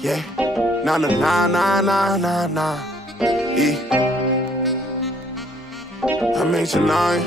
Yeah. Nah, nah, nah, nah, nah, nah. Yeah. I made your nine.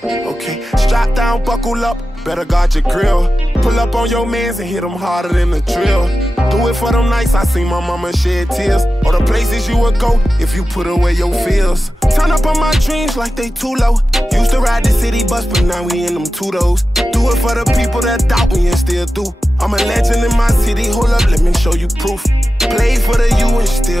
Okay, strap down, buckle up, better guard your grill. Pull up on your mans and hit them harder than the drill. Do it for them nights I see my mama shed tears. Or the places you would go if you put away your fears. Turn up on my dreams like they too low. Used to ride the city bus, but now we in them two. Do it for the people that doubt me and still do. I'm a legend in my city, hold up, let me show you proof. Played for the U and still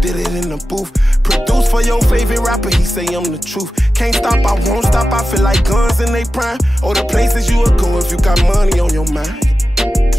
did it in the booth. Produced for your favorite rapper, he say I'm the truth. Can't stop, I won't stop, I feel like guns in they prime. Or the places you would go if you got money on your mind.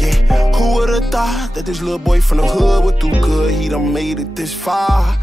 Yeah, who would've thought that this little boy from the hood would do good? He done made it this far.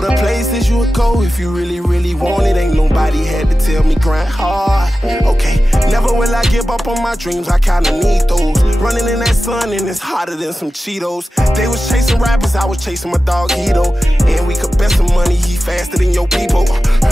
Or the places you would go if you really, really want it. Ain't nobody had to tell me grind hard. Okay, never will I give up on my dreams. I kinda need those. Running in that sun and it's hotter than some Cheetos. They was chasing rappers, I was chasing my dog Hito. And we could bet some money, he faster than your people.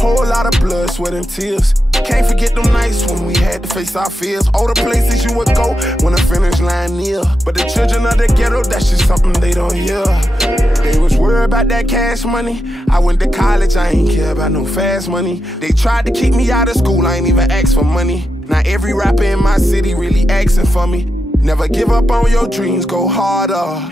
Whole lot of blood, sweat, and tears. Can't forget them nights when we had to face our fears. All the places you would go when the finish line near. But the children of the ghetto, that's just something they don't hear. They was worried about that cash money. I went to college, I ain't care about no fast money. They tried to keep me out of school, I ain't even ask for money. Now every rapper in my city really asking for me. Never give up on your dreams, go harder.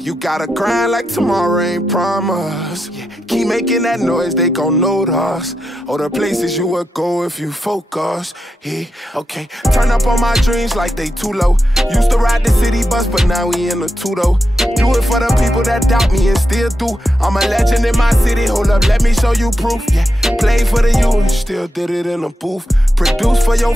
You gotta grind like tomorrow ain't promised. Yeah. Keep making that noise, they gon' notice. All the places you would go if you focus. Yeah, okay. Turn up on my dreams like they too low. Used to ride the city bus, but now we in the two-though. Do it for the people that doubt me and still do. I'm a legend in my city, hold up, let me show you proof. Yeah, play for the youth, still did it in a booth. Produce for your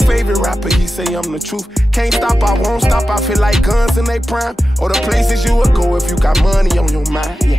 favorite rapper, he say I'm the truth. Can't stop, I won't stop, I feel like guns in they prime. Or the places you would go if you got money on your mind. Yeah,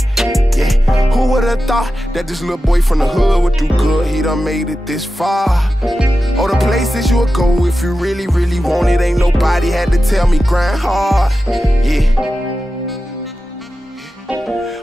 yeah. Who would've thought that this little boy from the hood would do good? He done made it this far. Or the places you would go if you really, really want it. Ain't nobody had to tell me grind hard. Yeah.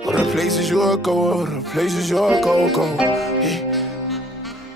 Or the places you would go, or the places you would go, go. Yeah.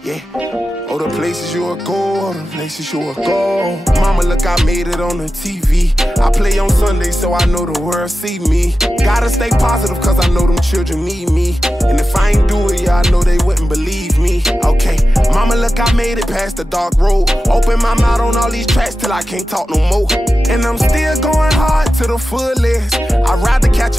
Yeah. Oh, the places you would go, oh, the places you would go. Mama, look, I made it on the TV. I play on Sunday, so I know the world see me. Gotta stay positive, cause I know them children need me. And if I ain't do it, I know they wouldn't believe me. Okay, mama, look, I made it past the dark road. Open my mouth on all these tracks till I can't talk no more. And I'm still going hard to the fullest. I'd rather catch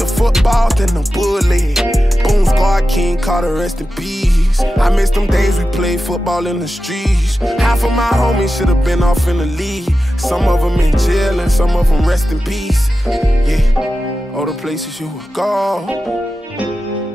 a football than a bullet. Boom, Squad King Carter, rest in peace. I miss them days we played football in the streets. Half of my homies should have been off in the league. Some of them in jail and some of them rest in peace. Yeah, all the places you would go.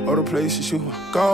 All the places you would go.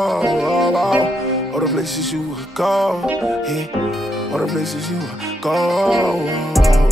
All the places you would go. Yeah, all the places you would go.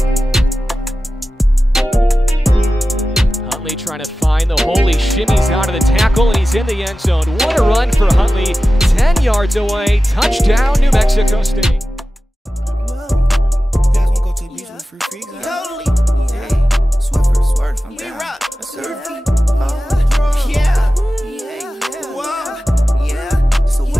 Huntley trying to find the holy shimmies out of the tackle and he's in the end zone. What a run for Huntley. 10 yards away. Touchdown, New Mexico State.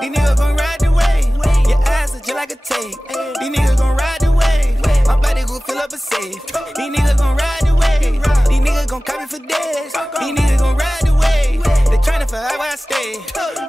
These niggas gon' ride the wave. Your eyes are just like a tape. These niggas gon' ride the wave. My body gon' fill up a safe. These niggas gon' ride the wave. These niggas gon' copy for days. These niggas gon' ride the wave. They tryna find out where I stay.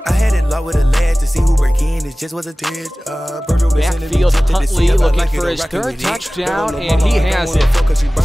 I had it locked with a ledge to see who break in. It just was a titch. Uh, Backfield Huntley looking for his third touchdown, and he has it.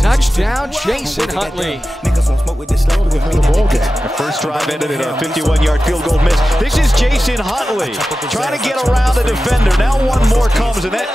Touchdown, Jason Huntley. The first drive ended in a 51-yard field goal miss. This is Jason Huntley trying to get around the defender. Now one more comes, and that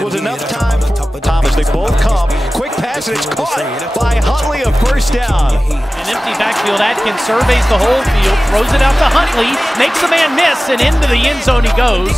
was enough time for Thomas. They both come. Quick pass, and it's caught by Huntley, a first down. An empty backfield. Adkins surveys the whole field, throws it out to Huntley, makes the man miss, and into the end zone he goes.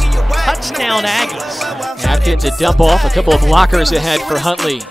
Touchdown, Aggies. Adkins a dump off, a couple of blockers ahead for Huntley.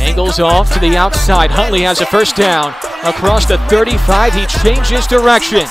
Angles off to the outside. Huntley has a first down. Across the 35, he changes directions.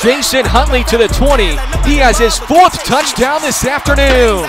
Jason Huntley to the 20. He has his fourth touchdown this afternoon.